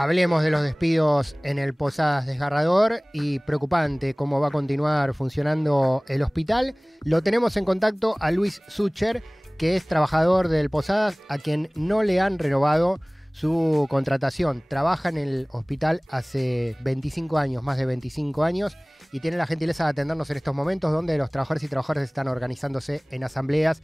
Hablemos de los despidos en el Posadas Desgarrador y preocupante cómo va a continuar funcionando el hospital. Lo tenemos en contacto a Luis Sucher, que es trabajador del Posadas, a quien no le han renovado su contratación. Trabaja en el hospital hace 25 años, más de 25 años, y tiene la gentileza de atendernos en estos momentos donde los trabajadores y trabajadoras están organizándose en asambleas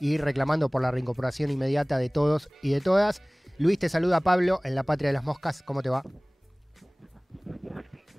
y reclamando por la reincorporación inmediata de todos y de todas. Luis, te saluda Pablo en la Patria de las Moscas. ¿Cómo te va?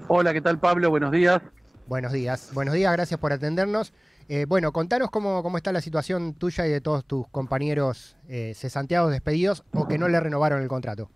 Hola, ¿qué tal Pablo? Buenos días. Buenos días. Buenos días, gracias por atendernos. Eh, bueno, contanos cómo, cómo, está la situación tuya y de todos tus compañeros eh, cesanteados despedidos o que no le renovaron el contrato.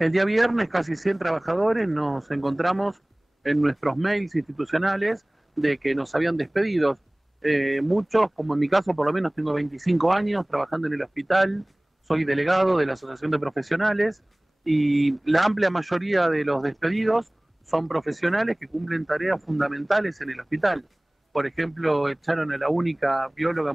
El día viernes casi 100 trabajadores nos encontramos en nuestros mails institucionales de que nos habían despedido. Eh, muchos, como en mi caso, por lo menos tengo 25 años trabajando en el hospital, soy delegado de la Asociación de Profesionales y la amplia mayoría de los despedidos son profesionales que cumplen tareas fundamentales en el hospital. Por ejemplo, echaron a la única bióloga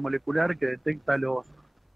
molecular que detecta los,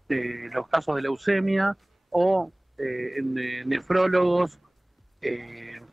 eh, los casos de leucemia o eh, nefrólogos,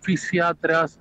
fisiatras,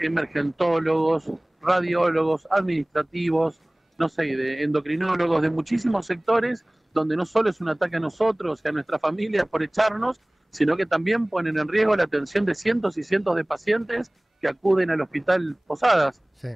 emergentólogos, radiólogos, administrativos, no sé, de endocrinólogos, de muchísimos sectores donde no solo es un ataque a nosotros y a nuestras familias por echarnos, sino que también ponen en riesgo la atención de cientos y cientos de pacientes que acuden al hospital Posadas. Sí,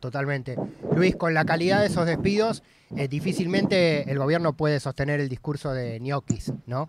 totalmente. Luis, con la calidad de esos despidos, eh, difícilmente el gobierno puede sostener el discurso de ñoquis, ¿no?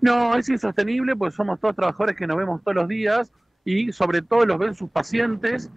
No, es insostenible, pues somos todos trabajadores que nos vemos todos los días y sobre todo los ven sus pacientes,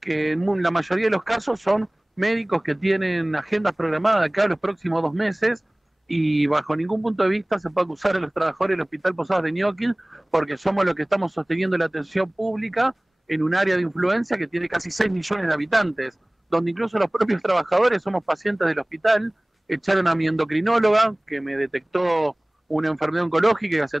que en la mayoría de los casos son médicos que tienen agendas programadas acá los próximos dos meses y bajo ningún punto de vista se puede acusar a los trabajadores del Hospital Posadas de Ñoquil porque somos los que estamos sosteniendo la atención pública en un área de influencia que tiene casi 6 millones de habitantes, donde incluso los propios trabajadores somos pacientes del hospital, echaron a mi endocrinóloga que me detectó una enfermedad oncológica que hace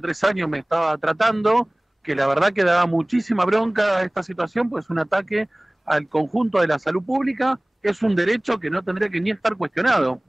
tres años me estaba tratando, que la verdad que daba muchísima bronca a esta situación, pues es un ataque al conjunto de la salud pública es un derecho que no tendría que ni estar cuestionado.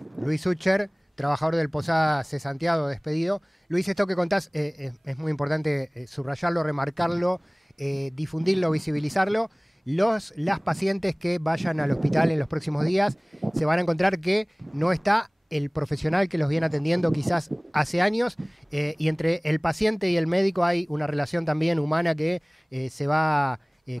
Luis Sucher, trabajador del Posada C. Santiago, despedido. Luis, esto que contás eh, es muy importante eh, subrayarlo, remarcarlo, eh, difundirlo, visibilizarlo. Los, las pacientes que vayan al hospital en los próximos días se van a encontrar que no está el profesional que los viene atendiendo quizás hace años y entre el paciente y el médico hay una relación también humana que se va eh,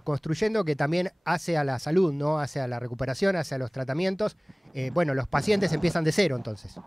construyendo que también hace a la salud, ¿no? Hace a la recuperación, hace a los tratamientos. Eh, bueno, los pacientes empiezan de cero entonces.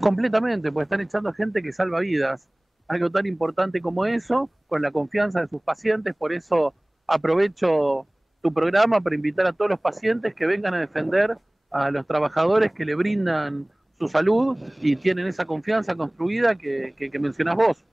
Completamente, pues están echando gente que salva vidas. Algo tan importante como eso, con la confianza de sus pacientes, por eso aprovecho tu programa para invitar a todos los pacientes que vengan a defender a los trabajadores que le brindan su salud y tienen esa confianza construida que, que, mencionas vos.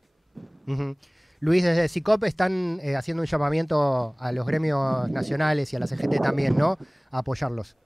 Luis, desde CICOP están eh, haciendo un llamamiento a los gremios nacionales y a la CGT también, ¿no? A apoyarlos.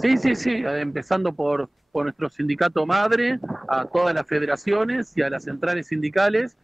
Sí, sí, sí, empezando por, nuestro sindicato madre, a todas las federaciones y a las centrales sindicales,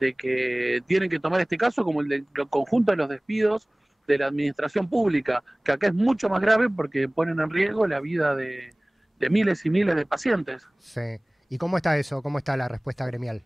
de que tienen que tomar este caso como el del conjunto de los despidos de la administración pública, que acá es mucho más grave porque ponen en riesgo la vida de, de miles y miles de pacientes. Sí. ¿Y cómo está eso? ¿Cómo está la respuesta gremial?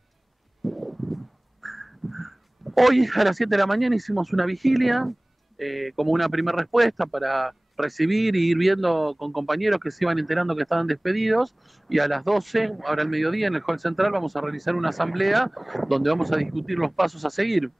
Hoy a las 7 de la mañana hicimos una vigilia eh, como una primera respuesta para recibir y ir viendo con compañeros que se iban enterando que estaban despedidos y a las 12, ahora al mediodía, en el hall central vamos a realizar una asamblea donde vamos a discutir los pasos a seguir.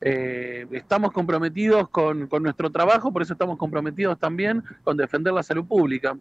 Eh, estamos comprometidos con, nuestro trabajo, por eso estamos comprometidos también con defender la salud pública.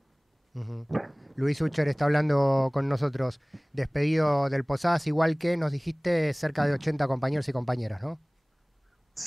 Luis Ucher está hablando con nosotros, despedido del Posadas, igual que nos dijiste cerca de 80 compañeros y compañeras, ¿no?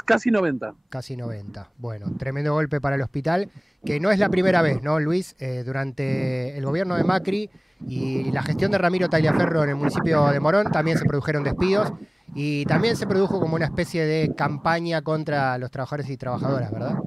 Casi 90. Casi 90. Bueno, tremendo golpe para el hospital, que no es la primera vez, ¿no, Luis? Eh, durante el gobierno de Macri y la gestión de Ramiro Tagliaferro en el municipio de Morón también se produjeron despidos y también se produjo como una especie de campaña contra los trabajadores y trabajadoras, ¿verdad?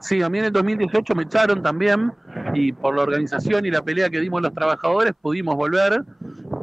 Sí, a mí en el 2018 me echaron también y por la organización y la pelea que dimos los trabajadores pudimos volver,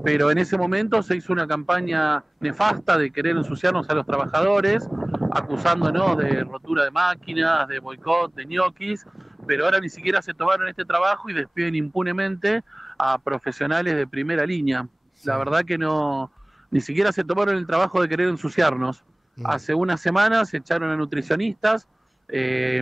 pero en ese momento se hizo una campaña nefasta de querer ensuciarnos a los trabajadores, acusándonos de rotura de máquinas, de boicot, de ñoquis, pero ahora ni siquiera se tomaron este trabajo y despiden impunemente a profesionales de primera línea. La verdad que no, ni siquiera se tomaron el trabajo de querer ensuciarnos. Mm. Hace unas semanas echaron a nutricionistas, eh,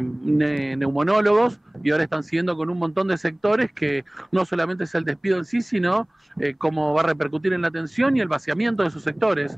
neumonólogos y ahora están siguiendo con un montón de sectores que no solamente es el despido en sí, sino eh, cómo va a repercutir en la atención y el vaciamiento de esos sectores.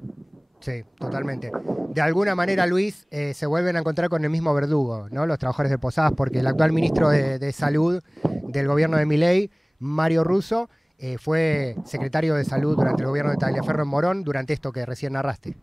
Sí, totalmente. De alguna manera, Luis, eh, se vuelven a encontrar con el mismo verdugo, ¿no? Los trabajadores de Posadas, porque el actual ministro de, Salud del gobierno de Miley, Mario Russo, eh, fue secretario de Salud durante el gobierno de Tagliaferro en Morón, durante esto que recién narraste.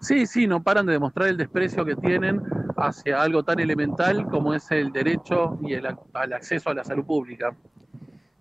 Sí, sí, no paran de demostrar el desprecio que tienen hacia algo tan elemental como es el derecho y el al acceso a la salud pública.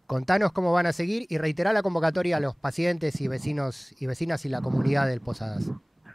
Contanos cómo van a seguir y reiterar la convocatoria a los pacientes y vecinos y vecinas y la comunidad del Posadas.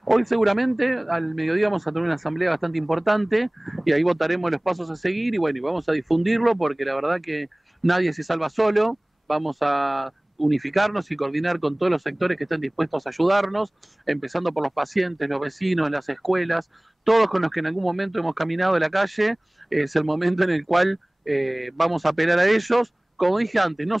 Hoy seguramente al mediodía vamos a tener una asamblea bastante importante y ahí votaremos los pasos a seguir y bueno, y vamos a difundirlo porque la verdad que nadie se salva solo, vamos a unificarnos y coordinar con todos los sectores que estén dispuestos a ayudarnos, empezando por los pacientes, los vecinos, las escuelas, todos con los que en algún momento hemos caminado en la calle, es el momento en el cual eh, vamos a apelar a ellos como dije antes, no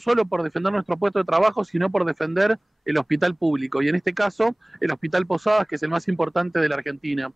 solo por defender nuestro puesto de trabajo, sino por defender el hospital público. Y en este caso, el Hospital Posadas, que es el más importante de la Argentina.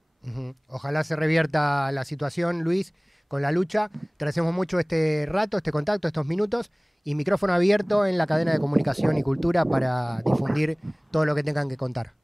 Ojalá se revierta la situación, Luis, con la lucha. Te agradecemos mucho este rato, este contacto, estos minutos y micrófono abierto en la cadena de comunicación y cultura para difundir todo lo que tengan que contar.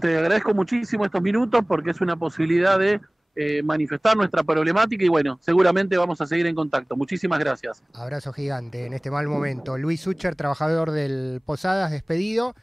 Te agradezco muchísimo estos minutos porque es una posibilidad de eh, manifestar nuestra problemática y bueno, seguramente vamos a seguir en contacto. Muchísimas gracias. Abrazo gigante en este mal momento. Luis Sucher, trabajador del Posadas, despedido.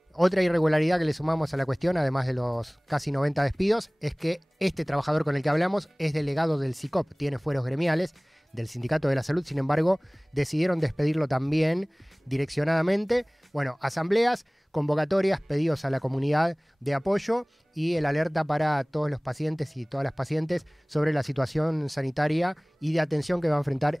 Otra irregularidad que le sumamos a la cuestión, además de los casi 90 despidos, es que este trabajador con el que hablamos es delegado del CICOP, tiene fueros gremiales del Sindicato de la Salud, sin embargo, decidieron despedirlo también direccionadamente. Bueno, asambleas, convocatorias, pedidos a la comunidad de apoyo y el alerta para todos los pacientes y todas las pacientes sobre la situación sanitaria y de atención que va a enfrentar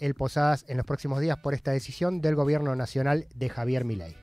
el Posadas en los próximos días por esta decisión del gobierno nacional de Javier Milei.